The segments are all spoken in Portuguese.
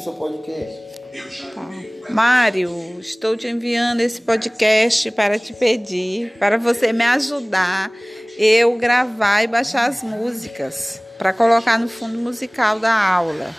seu podcast. Tá. Mário, estou te enviando esse podcast para te pedir, para você me ajudar eu gravar e baixar as músicas para colocar no fundo musical da aula.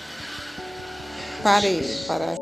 Parei, para